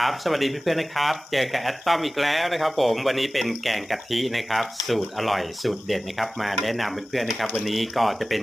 ครับ สวัสดีเพื่อนๆนะครับ เจอกับแอดต้อมอีกแล้วนะครับ ผมวันนี้เป็นแกงกะทินะครับ สูตรอร่อยสูตรเด็ดนะครับ มาแนะนำเพื่อนๆนะครับ วันนี้ก็จะเป็น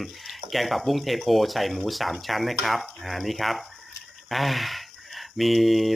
แกงผักบุ้งเทโพใส่หมูสามชั้นนะครับอ่านี่ครับอ่ามี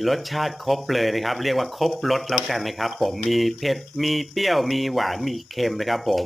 รสชาติครบเลยนะครับ เรียกว่าครบรสแล้วกันนะครับ ผมมีเผ็ดมีเปรี้ยวมีหวานมีเค็มนะครับ ผม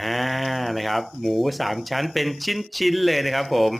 อ่านะครับ หมูสามชั้นเป็นชิ้นๆเลยนะครับ ผม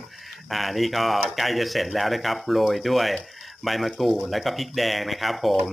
อ่านี่ก็ใกล้จะเสร็จแล้วนะครับโรยด้วย ใบมะกรูดแล้วก็พริกแดงนะครับผม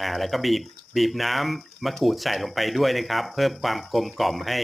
อ่าแล้วก็บีบบีบน้ำมะกรูดใส่ลงไปด้วยนะครับ เพิ่มความกลมกล่อมให้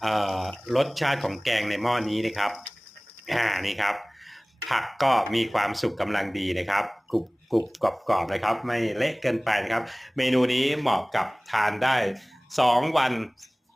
เอ่อรสชาติของแกงในหม้อนี้นะครับอ่านี่ครับ ผักก็มีความสุกกำลังดีนะครับกรุบกรุบกรอบกรอบนะครับ ไม่เละเกินไปนะครับ เมนูนี้เหมาะกับทานได้ 2 วัน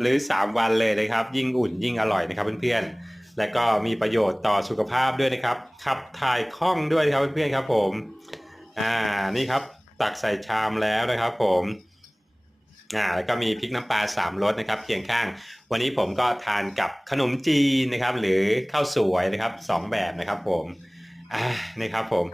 หรือ 3 วันเลยนะครับ ยิ่งอุ่นยิ่งอร่อยนะครับเพื่อนๆ และก็มีประโยชน์ต่อสุขภาพด้วยนะครับขับถ่ายคล่องด้วยนะครับเพื่อนๆครับผมอ่านี่ครับตักใส่ชามแล้วนะครับผมอ่าแล้วก็มีพริกน้ำปลาสามรสนะครับเคียงข้าง วันนี้ผมก็ทานกับขนมจีนนะครับ หรือข้าวสวยนะครับสองแบบนะครับผมอ่านี่ครับผม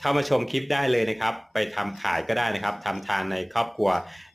เข้ามาชมคลิปได้เลยนะครับ ไปทำขายก็ได้นะครับทำทานในครอบครัว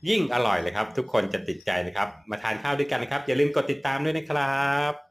ยิ่งอร่อยเลยครับ ทุกคนจะติดใจนะครับ มาทานข้าวด้วยกันนะครับ อย่าลืมกดติดตามด้วยนะครับ